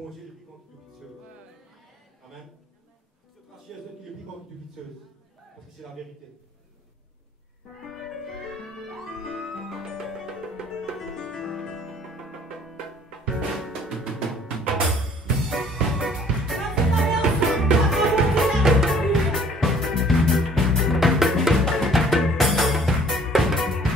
bon Dieu depuis nous Amen. Depuis nous Parce que c'est la vérité.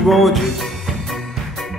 Bon Dieu.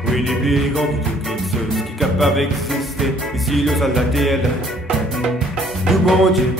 Oui, les plus grands que tout ce qui est capable d'exister ici, le à la terre. Nous, bon Dieu.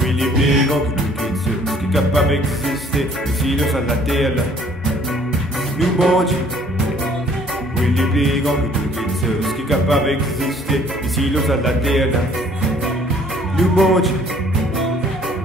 Oui, les plus grands que tout ce qui est capable d'exister ici, le la terre. Nous, bon Dieu. Oui, les plus grands que tout ce qui est capable d'exister ici, le à la terre. Nous, bon Dieu.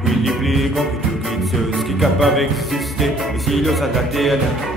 Oui, les plus grands que tout ce qui est capable d'exister ici, le la terre.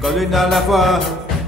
Quand on a la foi,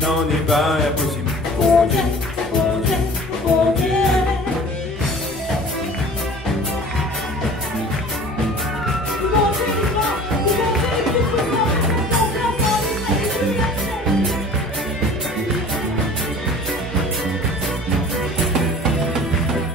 n'en est pas impossible. Bon Dieu, bon Dieu, bon Dieu.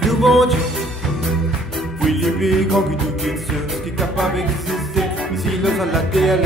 Nous, bon Dieu, oui, les plus grands que tout ce qui est capable d'exister, ici, nous, à la terre,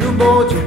nous, bon Dieu,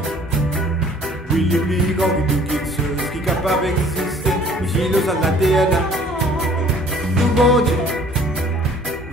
oui, les plus grands que tout ce qui est capable d'exister, ici, nous, à la terre, nous, bon Dieu,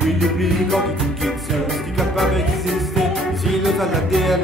oui, les plus grands que tout ce qui est capable d'exister, ici, nous, à la terre,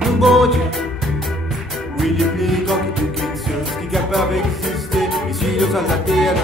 nous, bon Dieu, oui, les plus grands que tout ce qui est capable d'exister, ici, nous, à la terre,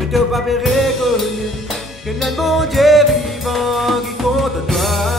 ne te pas reconnaître que le bon Dieu vivant qui compte toi.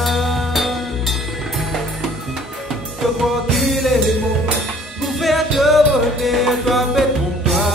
Qu'il est bon pour faire te bonheur, toi fais ton toi.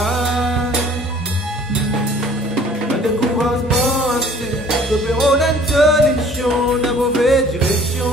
Un découragement assez, te verrons une solution, la mauvaise direction.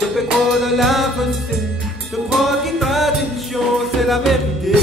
Je fais croire dans la pensée, je crois qu'il m'a chance, c'est la vérité.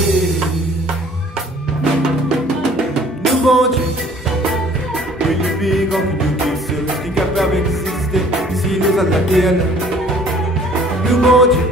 Nous, bon Dieu, oui, le plus grand que tout ce qui est capable d'exister, ici nous à la terre. Nous, bon Dieu,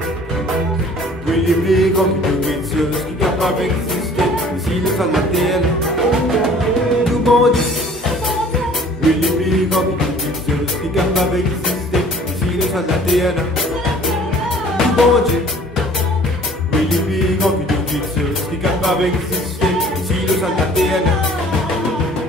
oui, le plus grand que tout ce qui est capable d'exister, ici nous à la terre. Nous, bon Dieu, oui, le plus grand que tout ce qui est capable d'exister, ici nous à la terre. Nous, bon Dieu, oui, le plus grand que tout ce qui est capable d'exister, ici nous à la terre.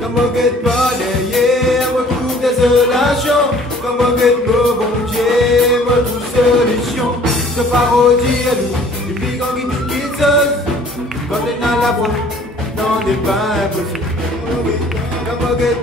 Comme on guette pas derrière, on trouve désolation. Comme on guette pas Ce parodie du plus grand qui nous quitte Quand on dans la voie, n'en est pas impossible.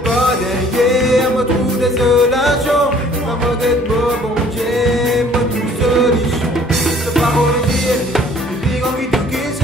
Pas derrière, on trouve désolation. Pas bon Dieu, on trouve. Ce parodie à nous, du plus grand qui nous quitte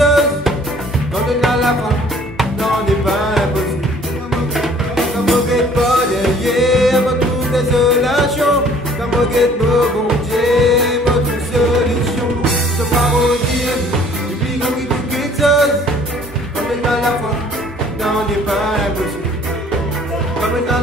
Quand on la voie, n'en est pas impossible. On trouve désolation. Bon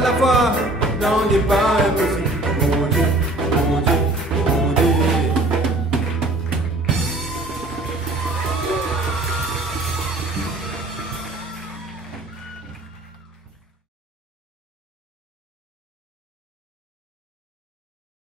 la foi, n'en est pas impossible. Mon Dieu, mon Dieu.